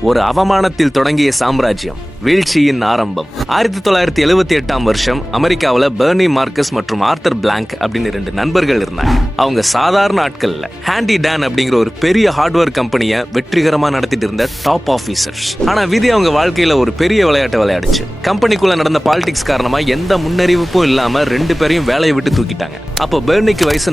ஒரு அவமானத்தில் தொடங்கிய சாம்ராஜ்யம் வீழ்ச்சியின் ஆரம்பம். ஆயிரத்தி தொள்ளாயிரத்தி எழுபத்தி எட்டாம் வருஷம் அமெரிக்காவில் பெர்னி மார்க்கஸ் மற்றும் ஆர்த்தர் பிளாங்க் அப்படின்னு ரெண்டு நண்பர்கள் இருந்தாங்க. அவங்க சாதாரண ஆட்கள்ல. ஹேண்டி டேன் அப்படிங்கிற ஒரு பெரிய ஹார்ட்வேர் கம்பெனியை வெற்றிகரமா நடத்திட்டு இருந்த டாப் ஆபீசர்ஸ் ஆனா விதி அவங்க வாழ்க்கையில ஒரு பெரிய விளையாட்டு விளையாடுச்சு. கம்பெனிக்குள்ள நடந்த பாலிடிக்ஸ் காரணமா எந்த முன்னறிவிப்பும் இல்லாம ரெண்டு பேரையும் வேலையை விட்டு தூக்கிட்டாங்க. அப்போ பெர்னிக்கு வயசு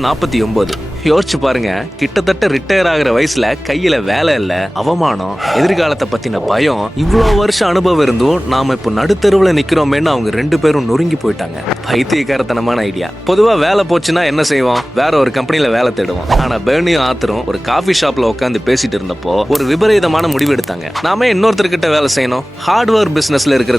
நாற்பத்தி ஒன்பது. யோசிச்சு பாருங்க. கிட்டத்தட்ட ரிட்டையர் ஆகுற வயசுல கையில வேலை இல்ல அவமானம் எதிர்காலத்தை பத்தின பயம் இவ்வளோ வருஷம் அனுபவம் இருந்தும் நாம இப்போ நடுத்தருவுல நிக்கிறோமேன்னு அவங்க ரெண்டு பேரும் நொறுங்கி போயிட்டாங்க. பைத்தியக்காரத்தனமான ஐடியா பொதுவா வேலை போச்சுன்னா என்ன செய்வோம்? வேற ஒரு கம்பெனில வேலை தேடுவோம். ஆனா பேர்னியும் ஆத்தரும் ஒரு காஃபி ஷாப்ல உட்காந்து பேசிட்டு இருந்தப்போ ஒரு விபரீதமான முடிவு எடுத்தாங்க. நாம இன்னொருத்தர்கிட்ட வேலை செய்யணும். ஹார்ட்வேர் பிசினஸ்ல இருக்கிற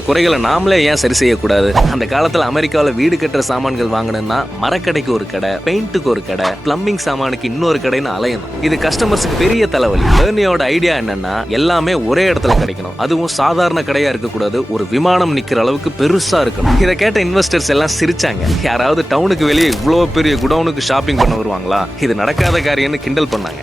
குறைகளை நாமளே ஏன் சரி செய்யக்கூடாது? அந்த காலத்துல அமெரிக்காவில் வீடு கட்டுற சாமான்கள் வாங்கணும்னா மரக்கடைக்கு ஒரு கடை பெயிண்ட்டுக்கு ஒரு கடை பிளம்பிங் சாமானுக்கு இன்னொரு கடைன்னு அலையணும். இது கஸ்டமர்ஸுக்கு பெரிய தலைவலி. பேர்னியோட ஐடியா என்னன்னா எல்லாமே ஒரே இடத்துல கிடைக்கணும். அதுவும் சாதாரண கடையா இருக்கக்கூடாது. ஒரு விமானம் நிக்கிற அளவுக்கு பெருசா இருக்கணும். இதை கேட்ட இன்வெஸ்டர்ஸ் எல்லாம் சிரிச்சாங்க. யாராவது டவுனுக்கு வெளியே இவ்வளோ பெரிய குடவுனுக்கு ஷாப்பிங் பண்ண வருவாங்களா? இது நடக்காத காரியம்னு கிண்டல் பண்ணாங்க.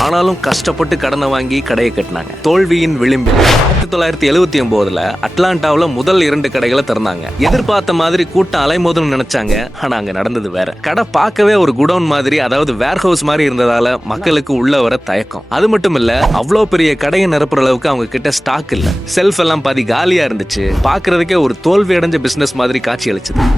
ஆனாலும் கஷ்டப்பட்டு கடனை வாங்கி கடையை கட்டினாங்க. தோல்வியின் விளிம்பில் ஆயிரத்தி தொள்ளாயிரத்தி எழுவத்தி ஒன்பதுல அட்லாண்டாவில் முதல் இரண்டு கடைகளை திறந்தாங்க. எதிர்பார்த்த மாதிரி கூட்டம் அலைமோதும் நினைச்சாங்க. ஆனா அங்க நடந்தது வேற. கடை பார்க்கவே ஒரு குடவுன் மாதிரி அதாவது வேர் ஹவுஸ் மாதிரி இருந்ததால மக்களுக்கு உள்ள வர தயக்கம். அது மட்டும் இல்ல அவ்வளோ பெரிய கடையை நிரப்புற அளவுக்கு அவங்க கிட்ட ஸ்டாக் இல்ல. செல்ஃப் எல்லாம் பாதி காலியா இருந்துச்சு. பாக்குறதுக்கே ஒரு தோல்வி அடைஞ்ச பிசினஸ் மாதிரி காட்சி அளிச்சது.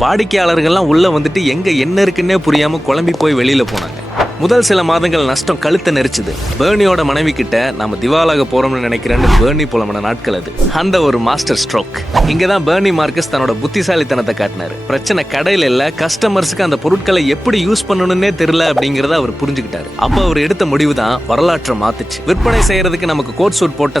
வாடிக்கையாளர்கள்லாம் உள்ள வந்துட்டு எங்க என்ன இருக்குன்னே புரியாம குழம்பி போய் வெளியில போனாங்க. முதல் சில மாதங்கள் நஷ்டம் கழுத்தை நெரிச்சுது. பேர்னியோட மனைவி கிட்ட நாம திவாலாக போறோம்னு நினைக்கிறேன்னு பேர்னி புலம்பன நாட்கள் அது. அந்த ஒரு மாஸ்டர் ஸ்ட்ரோக். இங்கதான் பேர்னி மார்க்கஸ் தன்னோட புத்திசாலித்தனத்தை காட்டினாரு. பிரச்சனை கடையில இல்ல கஸ்டமர்ஸுக்கு அந்த பொருட்களை எப்படி யூஸ் பண்ணணும்னே தெரியல அப்படிங்கறத அவர் புரிஞ்சுக்கிட்டாரு. அப்ப அவர் எடுத்த முடிவு தான் வரலாற்றை மாத்துச்சு. விற்பனை செய்யறதுக்கு நமக்கு கோட் சூட் போட்ட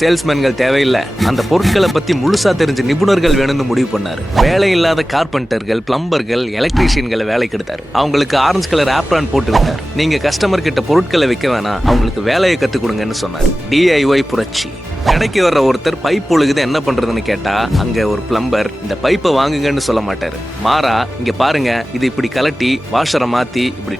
சேல்ஸ்மேன்கள் தேவையில்லை. அந்த பொருட்களை பத்தி முழுசா தெரிஞ்ச நிபுணர்கள் வேணும்னு முடிவு பண்ணாரு. வேலை இல்லாத கார்பெண்டர்கள் பிளம்பர்கள் எலக்ட்ரீஷியன்களை வேலைக்கு எடுத்தாரு. அவங்களுக்கு ஆரஞ்சு கலர் ஆப்ரான் போட்டு விட்டார் நீங்க கஸ்டமர் கிட்ட பொருட்களை விற்க வேணாம் அவங்களுக்கு வேலையை கத்துக் கொடுங்கன்னு சொன்னார். டிஐஒய் புரட்சி. கடைக்கு வர்ற ஒருத்தர் பைப் ஒழுகுது என்ன பண்றதுன்னு கேட்டா அங்க ஒரு பிளம்பர் இந்த பைப்பை வாங்குங்கன்னு சொல்ல மாட்டாரு. மாறா இங்க பாருங்க இது இப்படி கலட்டி வாஷரை மாத்தி இப்படி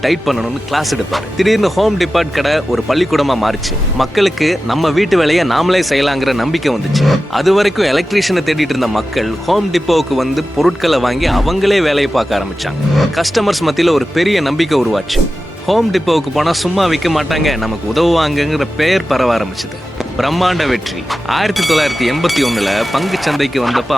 டைட் பண்ணணும்னு கிளாஸ் எடுப்பாரு. திடீர்னு ஹோம் டிபார்ட் கடை ஒரு பள்ளிக்கூடமா மாறிச்சு. மக்களுக்கு நம்ம வீட்டு வேலையை நாமளே செய்யலாங்கிற நம்பிக்கை வந்துச்சு. அது வரைக்கும் எலக்ட்ரீஷியனை தேடிட்டு இருந்த மக்கள் ஹோம் டிப்போவுக்கு வந்து பொருட்களை வாங்கி அவங்களே வேலையை பார்க்க ஆரம்பிச்சாங்க. கஸ்டமர்ஸ் மத்தியில ஒரு பெரிய நம்பிக்கை உருவாச்சு. ஹோம் டிப்போவுக்கு போனால் சும்மா விற்க மாட்டாங்க. நமக்கு உதவுவாங்கங்கிற பெயர் பரவ ஆரம்பிச்சது. பிரம்மாண்ட வெற்றி. ஆயிரத்தி தொள்ளாயிரத்தி எண்பத்தி ஒண்ணுல பங்கு சந்தைக்கு வந்தப்ப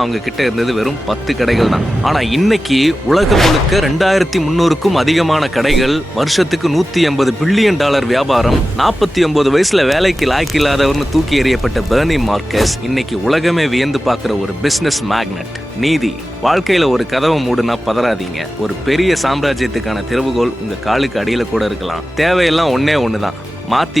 அவங்க கிட்ட இருந்தது வெறும் பத்து கடைகள் தான். ஆனா இன்னைக்கு உலகம் முழுக்க ரெண்டாயிரத்தி முன்னூறுக்கும் அதிகமான கடைகள் வருஷத்துக்கு நூத்தி எண்பது பில்லியன் டாலர் வியாபாரம் நாற்பத்தி ஒன்பது வயசுல வேலைக்கு லாய்க்கில்லாதவர்னு தூக்கி எறியப்பட்ட பெர்னி மார்க்கஸ் இன்னைக்கு உலகமே வியந்து பார்க்குற ஒரு பிசினஸ் மேக்னட் நீதி. வாழ்க்கையில ஒரு கதவை மூடுனா பதறாதீங்க. ஒரு பெரிய சாம்ராஜ்யத்துக்கான திறவுகோல் உங்க காலுக்கு அடியில கூட இருக்கலாம். தேவையெல்லாம் ஒன்னே ஒண்ணுதான். மாத்தி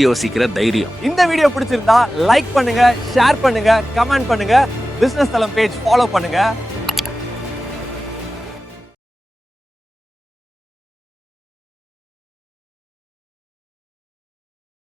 யோசிக்கிற தைரியம். இந்த வீடியோ பிடிச்சிருந்தா லைக் பண்ணுங்க ஷேர் பண்ணுங்க கமெண்ட் பண்ணுங்க பிசினஸ் தளம் பேஜ் ஃபாலோ பண்ணுங்க.